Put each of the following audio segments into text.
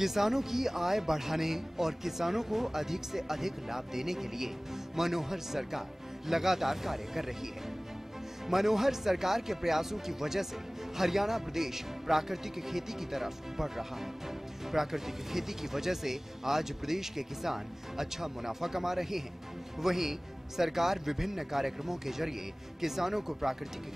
किसानों की आय बढ़ाने और किसानों को अधिक से अधिक लाभ देने के लिए मनोहर सरकार लगातार कार्य कर रही है। मनोहर सरकार के प्रयासों की वजह से हरियाणा प्रदेश प्राकृतिक खेती की तरफ़ बढ़ रहा है। प्राकृतिक खेती की वजह से आज प्रदेश के किसान अच्छा मुनाफा कमा रहे हैं। वहीं सरकार विभिन्न कार्यक्रमों के ज़रिए किसानों को प्राकृतिक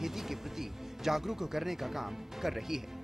खेती के प्रति जागरूक करने का काम कर रही है।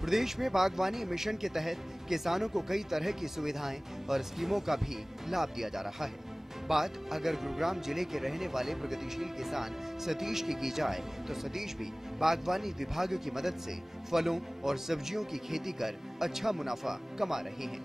प्रदेश में बागवानी मिशन के तहत किसानों को कई तरह की सुविधाएँ और स्कीमों का भी लाभ दिया जा रहा है। बात अगर गुरुग्राम ज़िले के रहने वाले प्रगतिशील किसान सतीश की की जाए तो सतीश भी बागवानी विभाग की मदद से फलों और सब्जियों की खेती कर अच्छा मुनाफा कमा रहे हैं।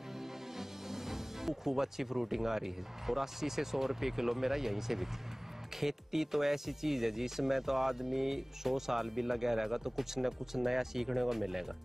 खूब अच्छी फ्रूटिंग आ रही है और अस्सी से सौ रुपये किलो मेरा यहीं से बिकता खेती तो ऐसी चीज़ है जिसमें तो आदमी सौ साल भी लगा रहेगा तो कुछ न कुछ नया सीखने को मिलेगा।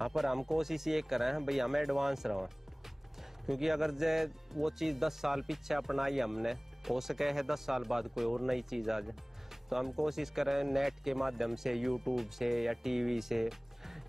हाँ पर हम कोशिश ये करें हैं भाई हमें एडवांस रहो क्योंकि अगर जे वो चीज़ दस साल पीछे अपनाई हमने, हो सके है दस साल बाद कोई और नई चीज़ आ जाए तो हम कोशिश करें नेट के माध्यम से यूट्यूब से, या टीवी से,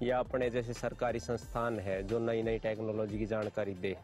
या अपने जैसे सरकारी संस्थान है, जो नई नई टेक्नोलॉजी की जानकारी दे।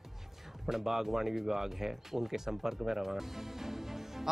अपने बागवानी विभाग है, उनके संपर्क में रवा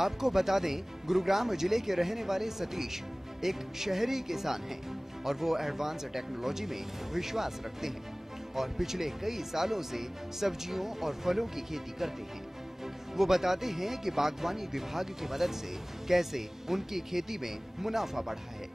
आपको बता दें, गुरुग्राम ज़िले के रहने वाले सतीश एक शहरी किसान हैं और वो एडवांस टेक्नोलॉजी में विश्वास रखते हैं और पिछले कई सालों से सब्जियों और फलों की खेती करते हैं। वो बताते हैं कि बागवानी विभाग की मदद से कैसे उनकी खेती में मुनाफा बढ़ा है।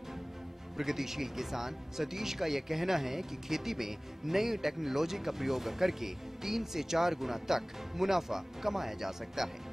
प्रगतिशील किसान सतीश का यह कहना है कि खेती में नई टेक्नोलॉजी का प्रयोग करके तीन से चार गुना तक मुनाफा कमाया जा सकता है।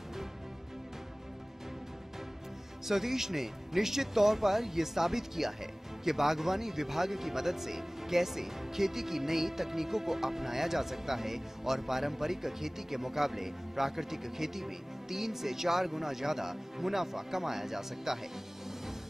सतीश ने निश्चित तौर पर ये साबित किया है कि बागवानी विभाग की मदद से कैसे खेती की नई तकनीकों को अपनाया जा सकता है और पारंपरिक खेती के मुकाबले प्राकृतिक खेती में तीन से चार गुना ज़्यादा मुनाफा कमाया जा सकता है।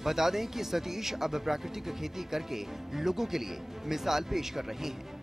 बता दें कि सतीश अब प्राकृतिक खेती करके लोगों के लिए मिसाल पेश कर रहे हैं।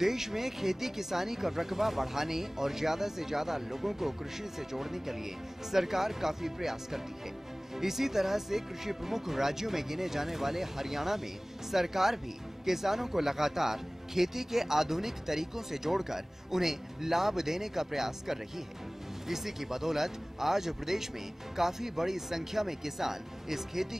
देश में खेती किसानी का रकबा बढ़ाने और ज़्यादा से ज़्यादा लोगों को कृषि से जोड़ने के लिए सरकार काफ़ी प्रयास करती है इसी तरह से कृषि प्रमुख राज्यों में गिने जाने वाले हरियाणा में सरकार भी किसानों को लगातार खेती के आधुनिक तरीकों से जोड़कर उन्हें लाभ देने का प्रयास कर रही है इसी की बदौलत आज प्रदेश में काफ़ी बड़ी संख्या में किसान इस खेती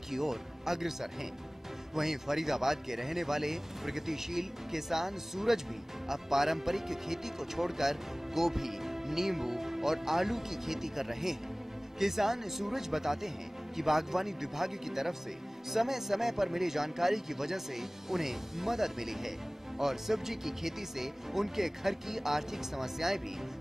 की ओर अग्रसर हैं। वहीं फरीदाबाद के रहने वाले प्रगतिशील किसान सूरज भी अब पारंपरिक खेती को छोड़कर गोभी, नींबू और आलू की खेती कर रहे हैं किसान सूरज बताते हैं कि बागवानी विभाग की तरफ़ से समय समय पर मिली जानकारी की वजह से उन्हें मदद मिली है और सब्ज़ी की खेती से उनके घर की आर्थिक समस्याएँ भी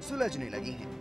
सुलझने लगी हैं।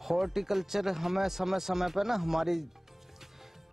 हॉर्टिकल्चर हमें समय समय पर ना हमारी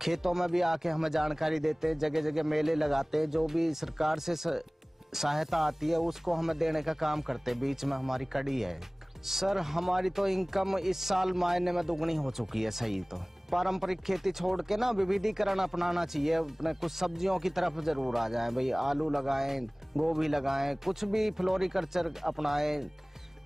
खेतों में भी आके हमें जानकारी देते हैं जगह जगह मेले लगाते हैं, जो भी सरकार से सहायता आती है, उसको हमें देने का काम करते बीच में हमारी कड़ी है। सर, हमारी तो इनकम इस साल मायने में दुगनी हो चुकी है, सही तो। पारंपरिक खेती छोड़ के ना विविधीकरण अपनाना चाहिए, अपने कुछ सब्जियों की तरफ़ ज़रूर आ जाएँ, भाई, आलू लगाएँ, गोभी लगाएँ, कुछ भी फ्लोरिकल्चर अपनाएँ,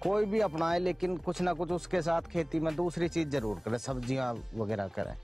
कोई भी अपनाए, लेकिन कुछ ना कुछ उसके साथ खेती में दूसरी चीज़ ज़रूर करें, सब्ज़ियाँ वगैरह करें।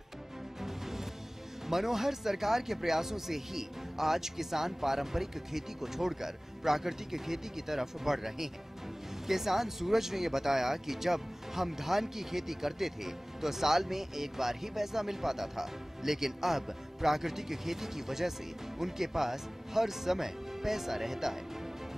मनोहर सरकार के प्रयासों से ही आज किसान पारंपरिक खेती को छोड़कर प्राकृतिक खेती की तरफ़ बढ़ रहे हैं। किसान सूरज ने ये बताया कि जब हम धान की खेती करते थे तो साल में एक बार ही पैसा मिल पाता था। लेकिन अब प्राकृतिक खेती की वजह से उनके पास हर समय पैसा रहता है,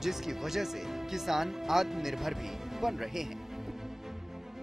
जिसकी वजह से किसान आत्मनिर्भर भी बन रहे हैं।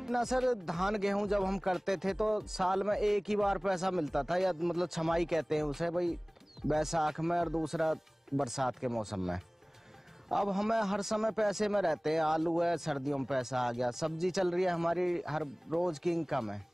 ना सर धान, गेहूँ जब हम करते थे तो साल में एक ही बार पैसा मिलता था, या मतलब छमाई कहते हैं उसे, भाई बैसाख में और दूसरा बरसात के मौसम में। अब हमें हर समय पैसे में रहते हैं, आलू है, सर्दियों में पैसा आ गया, सब्ज़ी चल रही है हमारी हर रोज की इनकम है।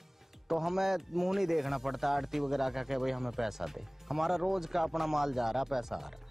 तो हमें मुँह नहीं देखना पड़ता आरती वगैरह का के भाई हमें पैसा दे। हमारा रोज का अपना माल जा रहा, पैसा आ रहा।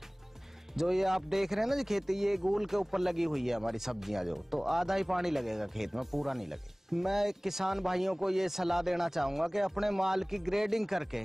जो ये आप देख रहे हैं ना जी खेती, ये गोल के ऊपर लगी हुई है हमारी सब्ज़ियाँ जो तो आधा ही पानी लगेगा खेत में, पूरा नहीं लगेगा। मैं किसान भाइयों को ये सलाह देना चाहूँगा कि अपने माल की ग्रेडिंग करके,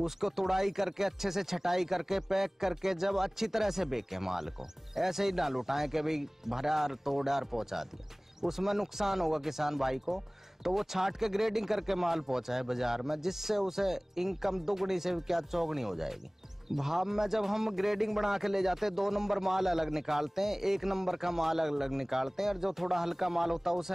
उसको तुड़ाई करके, अच्छे से छटाई करके, पैक करके, जब अच्छी तरह से बेचे माल को, ऐसे ही ना लुटाएँ कि भाई भरार तोड़ार पहुँचा दिया। उसमें नुकसान होगा किसान भाई को तो वो छाट के ग्रेडिंग करके माल पहुँचाए बाज़ार में, जिससे उसे इनकम दुगनी से क्या चौगनी हो जाएगी। भाव में जब हम ग्रेडिंग बना के ले जाते हैं, दो नंबर माल अलग निकालते हैं, एक नंबर का माल अलग निकालते हैं, और जो थोड़ा हल्का माल होता है, उसे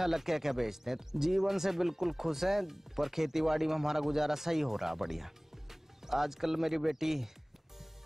अलग कह के बेचते हैं। जीवन से बिल्कुल खुश हैं, पर खेती बाड़ी में हमारा गुजारा सही हो रहा, बढ़िया। आजकल मेरी बेटी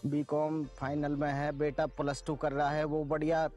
बीकॉम फाइनल में है, बेटा प्लस टू कर रहा है, वो बढ़िया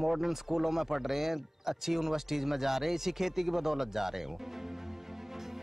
मॉडर्न स्कूलों में पढ़ रहे हैं, अच्छी यूनिवर्सिटीज में जा रहे हैं, इसी खेती की बदौलत जा रहे हैं वो।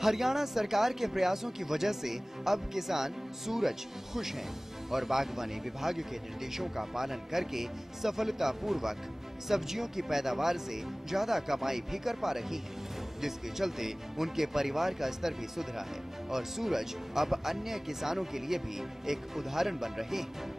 हरियाणा सरकार के प्रयासों की वजह से अब किसान, सूरज खुश हैं। और बागवानी विभाग के निर्देशों का पालन करके सफलतापूर्वक सब्जियों की पैदावार से ज़्यादा कमाई भी कर पा रही हैं, जिसके चलते उनके परिवार का स्तर भी सुधरा है और सूरज अब अन्य किसानों के लिए भी एक उदाहरण बन रहे हैं।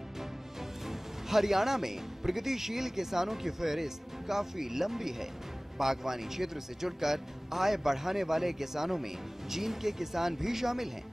हरियाणा में प्रगतिशील किसानों की फहरिस्त काफ़ी लंबी है। बागवानी क्षेत्र से जुड़कर आय बढ़ाने वाले किसानों में जींद के किसान भी शामिल हैं।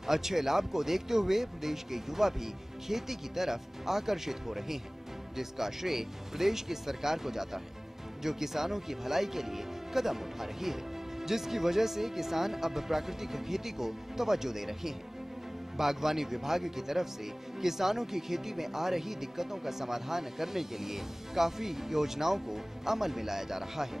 अच्छे लाभ को देखते हुए प्रदेश के युवा भी खेती की तरफ़ आकर्षित हो रहे हैं, जिसका श्रेय प्रदेश की सरकार को जाता है, जो किसानों की भलाई के लिए कदम उठा रही है, जिसकी वजह से किसान अब प्राकृतिक खेती को तवज्जो दे रहे हैं। बागवानी विभाग की तरफ़ से किसानों की खेती में आ रही दिक्कतों का समाधान करने के लिए काफ़ी योजनाओं को अमल में लाया जा रहा है।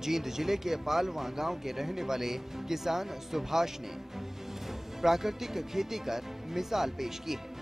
जींद ज़िले के पालवा गाँव के रहने वाले किसान सुभाष ने प्राकृतिक खेती कर मिसाल पेश की है।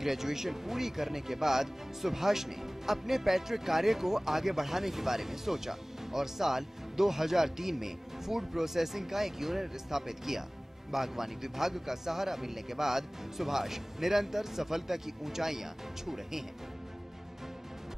ग्रेजुएशन पूरी करने के बाद सुभाष ने अपने पैतृक कार्य को आगे बढ़ाने के बारे में सोचा और साल 2003 में फ़ूड प्रोसेसिंग का एक यूनिट स्थापित किया। बागवानी विभाग का सहारा मिलने के बाद सुभाष निरंतर सफलता की ऊंचाइयाँ छू रहे हैं।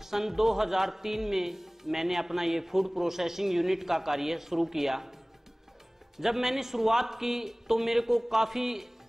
सन 2003 में मैंने अपना ये फ़ूड प्रोसेसिंग यूनिट का कार्य शुरू किया। जब मैंने शुरुआत की तो मेरे को काफ़ी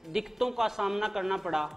दिक्कतों का सामना करना पड़ा।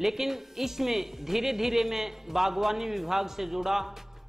लेकिन इसमें धीरे धीरे मैं बागवानी विभाग से जुड़ा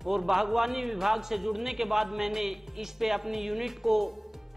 और बागवानी विभाग से जुड़ने के बाद मैंने इस पे अपनी यूनिट को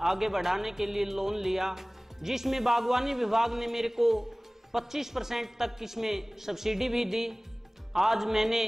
आगे बढ़ाने के लिए लोन लिया, जिसमें बागवानी विभाग ने मेरे को 25 परसेंट तक इसमें सब्सिडी भी दी। आज मैंने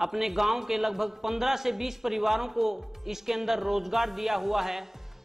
अपने गाँव के लगभग 15 से 20 परिवारों को इसके अंदर रोज़गार दिया हुआ है।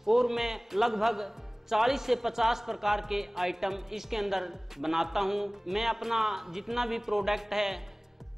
और मैं लगभग 40 से 50 प्रकार के आइटम इसके अंदर बनाता हूँ। मैं अपना जितना भी प्रोडक्ट है,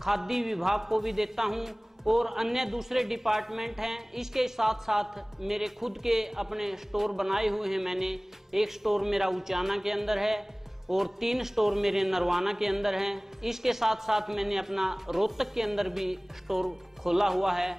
खाद्य विभाग को भी देता हूँ और अन्य दूसरे डिपार्टमेंट हैं, इसके साथ साथ मेरे खुद के अपने स्टोर बनाए हुए हैं मैंने। एक स्टोर मेरा उचाना के अंदर है और तीन स्टोर मेरे नरवाना के अंदर हैं। इसके साथ साथ मैंने अपना रोहतक के अंदर भी स्टोर खोला हुआ है।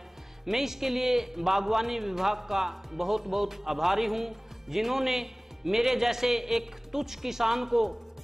मैं इसके लिए बागवानी विभाग का बहुत बहुत आभारी हूँ, जिन्होंने मेरे जैसे एक तुच्छ किसान को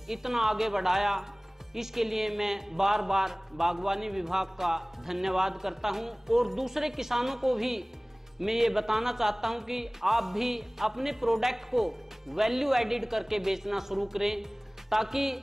इतना आगे बढ़ाया। इसके लिए मैं बार बार बागवानी विभाग का धन्यवाद करता हूँ और दूसरे किसानों को भी मैं ये बताना चाहता हूँ कि आप भी अपने प्रोडक्ट को वैल्यू एडिड करके बेचना शुरू करें, ताकि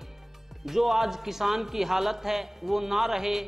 जो आज किसान की हालत है वो ना रहे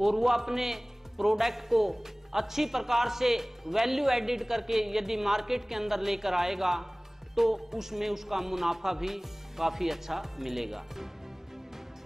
और वो अपने प्रोडक्ट को अच्छी प्रकार से वैल्यू एडिट करके यदि मार्केट के अंदर लेकर आएगा तो उसमें उसका मुनाफा भी काफ़ी अच्छा मिलेगा।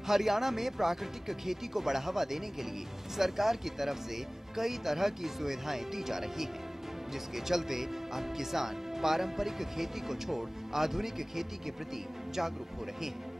हरियाणा में प्राकृतिक खेती को बढ़ावा देने के लिए सरकार की तरफ़ से कई तरह की सुविधाएँ दी जा रही हैं, जिसके चलते अब किसान पारंपरिक खेती को छोड़ आधुनिक खेती के प्रति जागरूक हो रहे हैं।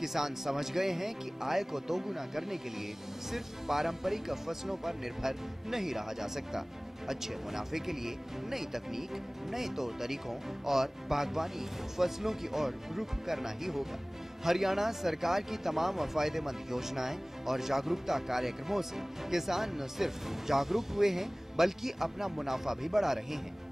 किसान समझ गए हैं कि आय को दोगुना करने के लिए सिर्फ़ पारंपरिक फ़सलों पर निर्भर नहीं रहा जा सकता। अच्छे मुनाफे के लिए नई तकनीक, नए तौर तरीकों और बागवानी फ़सलों की ओर रुख करना ही होगा। हरियाणा सरकार की तमाम फ़ायदेमंद योजनाएँ और जागरूकता कार्यक्रमों से किसान न सिर्फ़ जागरूक हुए हैं, बल्कि अपना मुनाफा भी बढ़ा रहे हैं।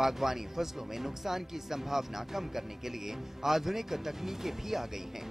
बागवानी फ़सलों में नुकसान की संभावना कम करने के लिए आधुनिक तकनीकें भी आ गई हैं,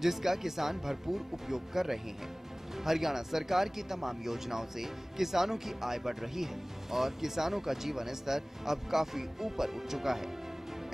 जिसका किसान भरपूर उपयोग कर रहे हैं। हरियाणा सरकार की तमाम योजनाओं से किसानों की आय बढ़ रही है और किसानों का जीवन स्तर अब काफ़ी ऊपर उठ चुका है।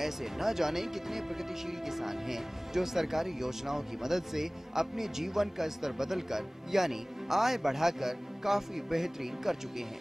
ऐसे न जाने कितने प्रगतिशील किसान हैं जो सरकारी योजनाओं की मदद से अपने जीवन का स्तर बदलकर यानी आय बढ़ाकर काफ़ी बेहतरीन कर चुके हैं।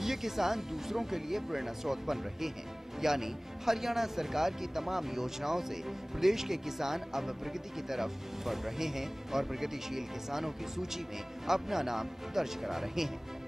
ये किसान दूसरों के लिए प्रेरणा स्रोत बन रहे हैं। यानी हरियाणा सरकार की तमाम योजनाओं से प्रदेश के किसान अब प्रगति की तरफ़ बढ़ रहे हैं और प्रगतिशील किसानों की सूची में अपना नाम दर्ज करा रहे हैं।